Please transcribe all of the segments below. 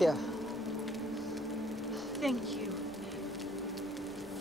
Yeah. Thank you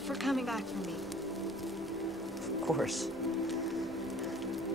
for coming back for me. Of course.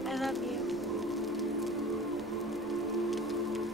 I love you.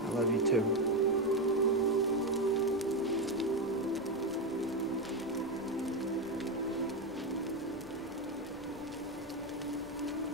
I love you too.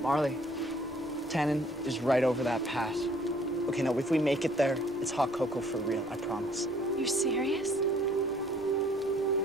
Marley, Tannen is right over that pass. Okay, now if we make it there, it's hot cocoa for real, I promise. You're serious?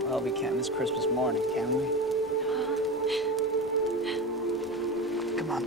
Well, we can't miss Christmas morning, can we? Uh-huh. Come on.